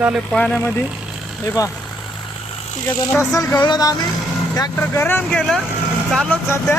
करीत आले पाण्यामध्ये. हे पा ठीक आहे कसल कळलं आम्ही. ट्रॅक्टर गरम केलं. चालत सध्या.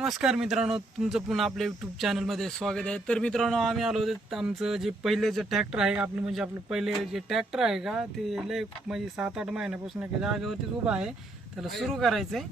नमस्कार मित्रांनो तुमचं पुन्हा आपल्या युट्यूब चॅनलमध्ये स्वागत आहे. तर मित्रांनो आम्ही आलो होतो आमचं जे पहिले जे ट्रॅक्टर आहे आपलं म्हणजे आपलं पहिले जे ट्रॅक्टर आहे का ते लय म्हणजे सात आठ महिन्यापासून एका जागेवरतीच उभं आहे. त्याला सुरू करायचं आहे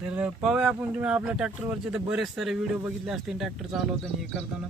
तर पाहूया आपण तुम्ही आपल्या ट्रॅक्टरवरचे तर बरेच सारे व्हिडिओ बघितले असतील ट्रॅक्टर चालवताना हे करताना.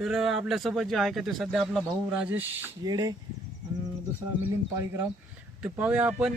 तर आपल्यासोबत जे आहे का ते सध्या आपला भाऊ राजेश येडे. दुसरा मिलिंद पाळीग्राम ते पाहूया आपण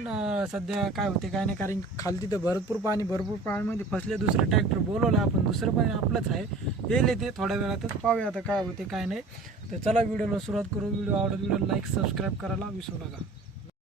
सध्या काय होते काय नाही कारण की खाली तिथं भरपूर पाणी भरपूर पाण्यामध्ये फसले दुसरं ट्रॅक्टर बोलवलं आपण दुसरं पाणी आपलंच आहे. येईल ते थोड्या वेळातच पाहूया आता काय होते काय नाही. तर चला व्हिडिओला सुरुवात करू. व्हिडिओ आवडत व्हिडिओ लाईक सबस्क्राईब करायला विसरू नका.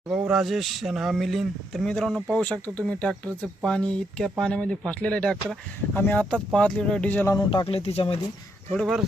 भाऊ राजेश आणि हा मिलिंद. तर मित्रांनो पाहू शकतो तुम्ही ट्रॅक्टरचं पाणी इतक्या पाण्यामध्ये फसलेलं आहे ट्रॅक्टर. आम्ही आत्ताच पाच लिटर डिझेल आणून टाकले तिच्यामध्ये. थोडंफार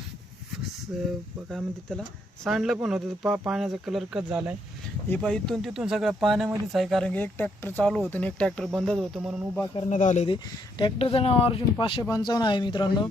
काय म्हणते त्याला? सांडलं पण होतं. पा पाण्याचा कलर कच झाला आहे हे पा इथून तिथून सगळं पाण्यामध्येच आहे. कारण की एक ट्रॅक्टर चालू होतं आणि एक ट्रॅक्टर बंदच होतं म्हणून उभा करण्यात आले ते. ट्रॅक्टरचं नाव अर्जुन पाचशे पंचावन्न आहे मित्रांनो.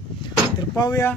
तर पाहूया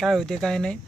काय होते काय नाही.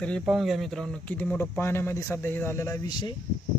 तर हे पाहून घ्या मित्रांनो किती मोठं पाण्यामध्ये सध्या हे झालेला विषय.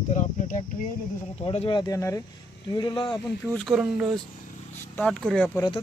तर आपलं ट्रॅक्टर येईल दुसरं थोड्याच वेळात येणार आहे. व्हिडिओला आपण फ्यूज करून स्टार्ट करूया परत.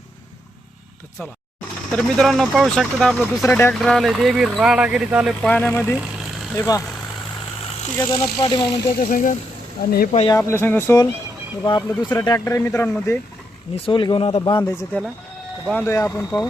तर चला. तर मित्रांनो पाहू शकतात आपलं दुसरं ट्रॅक्टर आलं ते बी राडागिरी करीत आले पाण्यामध्ये. हे पा ठीक आहे पाठी मागून त्याच्या संग. आणि हे पा हे आपल्या संग सोल. हे पा आपलं दुसरं ट्रॅक्टर आहे मित्रांनो ते. आणि सोल घेऊन आता बांधायचं त्याला. बांधूया आपण पाहू.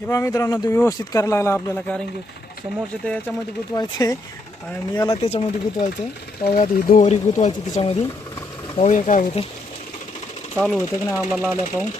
हे पहा मित्रांनो ते व्यवस्थित करायला लागला आपल्याला कारण की समोरचे ते याच्यामध्ये गुतवायचे. आणि याला त्याच्यामध्ये गुतवायचे. पाहूया ही दोवरी गुतवायची त्याच्यामध्ये पाहूया काय होते. चालू होते की नाही आपल्याला आल्या पाहून.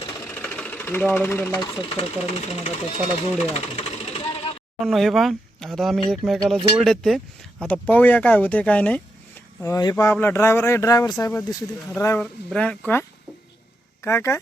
व्हिडिओ आवडला व्हिडिओ लाईक सबस्क्राईब करायला विसरू नका. चला जोडूया आपण. हे पहा. आता आम्ही एकमेकाला जोडलेत ते. आता पाहूया काय होते काय नाही. हे पहा आपला ड्रायव्हर आहे. ड्रायव्हर साहेब दिसू दे. ड्रायव्हर ब्रँड काय? काय काय?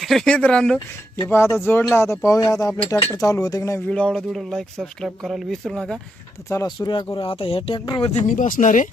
तर मित्रांनो हे पहा आता जोडला आता पाहूया आता आपले ट्रॅक्टर चालू होते की नाही. व्हिडिओ आवडत व्हिडिओ लाईक सबस्क्राईब करायला विसरू नका. तर चला सुरुया करू आता ह्या ट्रॅक्टरवरती मी बसणार आहे.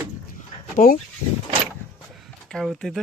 पाहू. काय होते तर?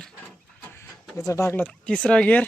याचा टाकला तिसरा गिअर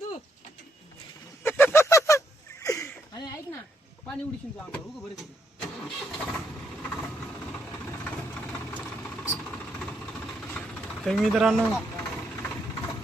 तू. आणि ऐक ना. पाणी उडीशील तू अंगावर उगं बरं तर मित्रांनो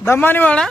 दमानी वाडा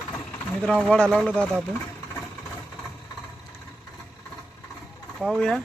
मित्रांनो वाडा लागलो होता आता आपण. पाहूया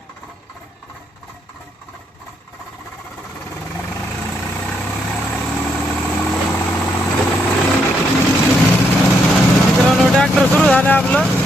मित्रांनो ट्रॅक्टर सुरू झालं आपलं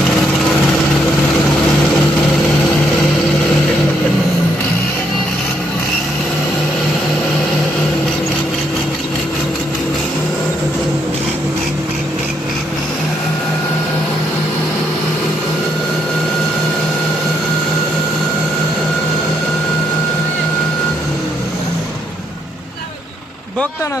बघता ना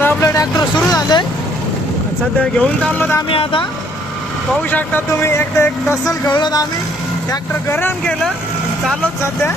आता आपलं ट्रॅक्टर सुरू झालंय. सध्या घेऊन चाललो आम्ही आता. पाहू शकता तुम्ही एक तर एक टसल खेळलो आम्ही. ट्रॅक्टर गरम केलं चाललोच सध्या.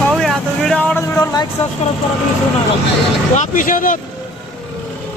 पाहूया आता व्हिडिओ आवडत व्हिडिओ लाईक सबस्क्राईब करा तुम्ही वापिस येतात